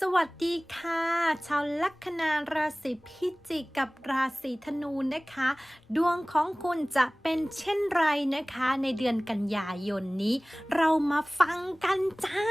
สวัสดีค่ะ ชาวลัคนาราศีพิจิกกับราศีธนูนะคะ ดวงของคุณจะเป็นเช่นไรนะคะ ในเดือนกันยายนนี้ เรามาฟังกันจ้า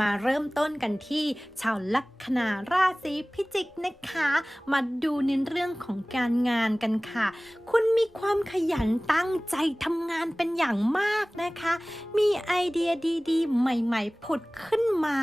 มาเริ่มต้นกันที่ ชาวลัคนาราศีพิจิกนะคะ มาดูในเรื่องของการงานกันค่ะ คุณมีความขยันตั้งใจทำงานเป็นอย่างมากนะคะ มีไอเดียดีๆ ใหม่ ๆ ผุดขึ้นมา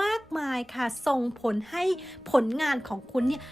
มากมายค่ะ ส่งผลให้ผลงานของคุณเนี่ย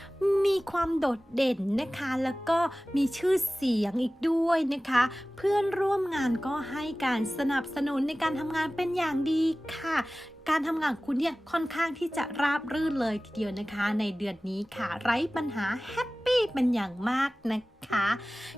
มีความโดดเด่นนะคะ แล้วก็มีชื่อเสียงอีกด้วยนะคะ เพื่อนร่วมงานก็ให้การสนับสนุนในการทำงานเป็นอย่างดีค่ะการทำงานของคุณเนี่ยค่อนข้างที่จะราบรื่นเลยทีเดียวนะคะ ในเดือนนี้ค่ะ ไร้ปัญหาแฮป เป็นอย่างมากนะคะ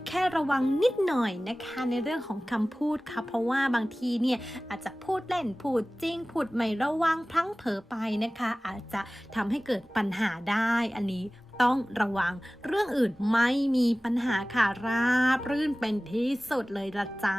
แค่ระวังนิดหน่อยนะคะในเรื่องของคำพูดค่ะเพราะว่าบางทีเนี่ยอาจจะพูดเล่นพูดจริงพูดไม่ระวังพลั้งเผลอไปนะคะ อาจจะทำให้เกิดปัญหาได้อันนี้ ต้องระวัง เรื่องอื่นไม่มีปัญหาค่ะราบรื่นเป็นที่สุดเลยละจ้า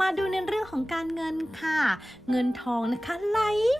มาดูในเรื่องของการเงินค่ะ เงินทองนะคะไหล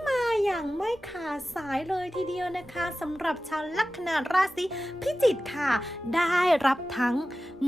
มาอย่างไม่ขาดสายเลยทีเดียวนะคะสำหรับชาวลัคนาราศีพิจิกค่ะ ได้รับทั้ง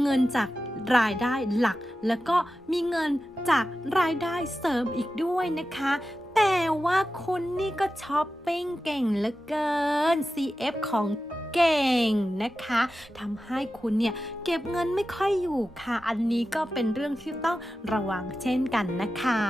เงินจากรายได้หลัก แล้วก็มีเงินจากรายได้เสริมอีกด้วยนะคะ แต่ว่าคุณนี่ก็ช้อปปิ้งเก่งเหลือเกิน CF ของเก่งนะคะทำให้คุณเนี่ยเก็บเงินไม่ค่อยอยู่ค่ะ อันนี้ก็เป็นเรื่องที่ต้องระวังเช่นกันนะคะ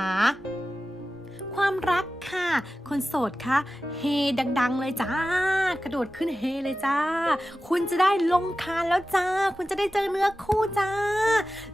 ความรักค่ะ คนโสดคะเฮดัง ๆ เลยจ้า กระโดดขึ้นเฮเลยจ้า คุณจะได้ลงคานแล้วจ้า คุณจะได้เจอเนื้อคู่จ้า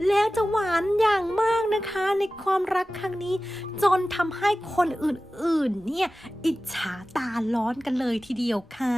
แล้วจะหวานอย่างมาก นะคะในความรักครั้งนี้ จนทำให้คนอื่นๆเนี่ยอิจฉาตาร้อนกันเลยทีเดียวค่ะ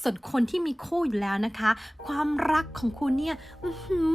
ส่วนคนที่มีคู่อยู่แล้วนะคะ ความรักของคุณเนี่ย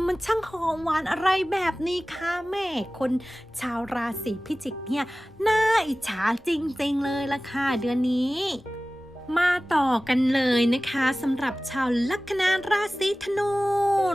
มันช่างหอมหวานอะไรแบบนี้คะแม่คนชาวราศีพิจิกเนี่ยน่าอิจฉาจริงๆเลยละค่ะเดือนนี้ มาต่อกันเลยนะคะสำหรับชาวลัคนาราศีธนู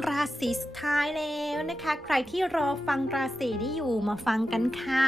ราศีสุดท้ายแล้วนะคะ ใครที่รอฟังราศีนี้อยู่มาฟังกันค่ะ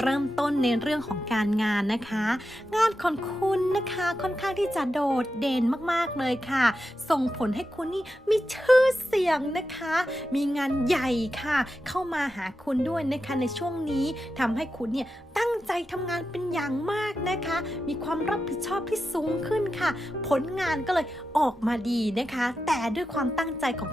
เริ่มต้นในเรื่องของการงานนะคะ งานของคุณนะคะค่อนข้างที่จะโดดเด่นมากๆเลยค่ะ ส่งผลให้คุณนี่มีชื่อเสียงนะคะ มีงานใหญ่ค่ะ เข้ามาหาคุณด้วยนะคะในช่วงนี้ทำให้คุณเนี่ยตั้งใจทำงานเป็นอย่างมากนะคะ มีความรับผิดชอบที่สูงขึ้นค่ะ ผลงานก็เลยออกมาดีนะคะ แต่ด้วยความตั้งใจของ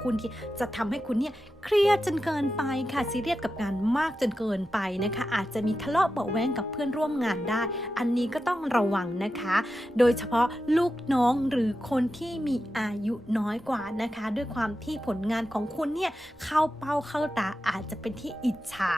คุณที่จะทำให้คุณเนี่ยเครียดจนเกินไปค่ะซีเรียสกับงานมากจนเกินไปนะคะ อาจจะมีทะเลาะเบาะแว้งกับเพื่อนร่วมงานได้ อันนี้ก็ต้องระวังนะคะ โดยเฉพาะลูกน้องหรือคนที่มีอายุน้อยกว่านะคะ ด้วยความที่ผลงานของคุณเนี่ยเข้าเป้าเข้าตาอาจจะเป็นที่อิจฉา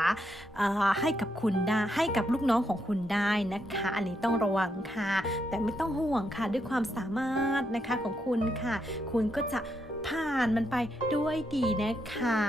ให้กับคุณได้ให้กับลูกน้องของคุณได้นะคะ อันนี้ต้องระวังค่ะ แต่ไม่ต้องห่วงค่ะด้วยความสามารถนะคะของคุณค่ะ คุณก็จะผ่านมันไปด้วยดีนะคะ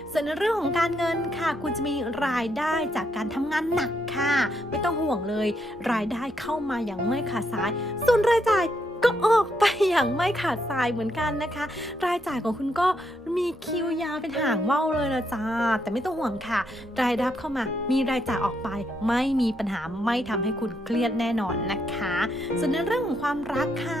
ส่วนในเรื่องของการเงินค่ะ คุณจะมีรายได้จากการทำงานหนักค่ะ ไม่ต้องห่วงเลย รายได้เข้ามาอย่างไม่ขาดสาย ส่วนรายจ่าย ก็ออกไปอย่างไม่ขาดสายเหมือนกันนะคะ รายจ่ายของคุณก็มีคิวยาวเป็นหางว่าวเลยละจ้า แต่ไม่ต้องห่วงค่ะ รายรับเข้ามา มีรายจ่ายออกไป ไม่มีปัญหาไม่ทำให้คุณเครียดแน่นอนนะคะ ส่วนในเรื่องของความรักค่ะ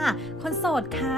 คนโสดคะ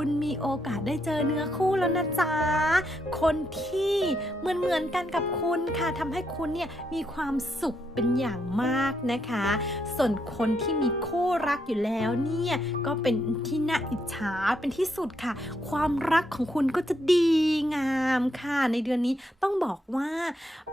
คุณมีโอกาสได้เจอเนื้อคู่แล้วนะจ๊ะ คนที่เหมือนเหมือนกันกับคุณค่ะทำให้คุณเนี่ยมีความสุขเป็นอย่างมากนะคะ ส่วนคนที่มีคู่รักอยู่แล้วเนี่ยก็เป็นที่น่าอิจฉาเป็นที่สุดค่ะ ความรักของคุณก็จะดีงามค่ะ ในเดือนนี้ต้องบอกว่า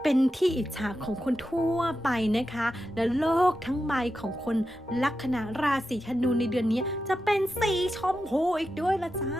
เป็นที่อิจฉาของคนทั่วไปนะคะ และโลกทั้งใบของคนลัคนาราศีธนูในเดือนนี้จะเป็นสีชมพูอีกด้วยละจ้า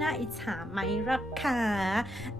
น่าอิจฉาไหมรักค่ะ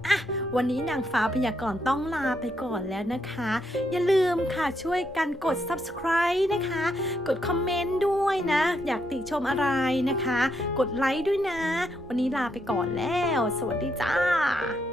อะ วันนี้นางฟ้าพยากรณ์ต้องลาไปก่อนแล้วนะคะ อย่าลืมค่ะช่วยกันกด subscribe นะคะ กดคอมเมนต์ด้วยนะ อยากติชมอะไรนะคะ กดไลค์ด้วยนะ วันนี้ลาไปก่อนแล้ว สวัสดีจ้า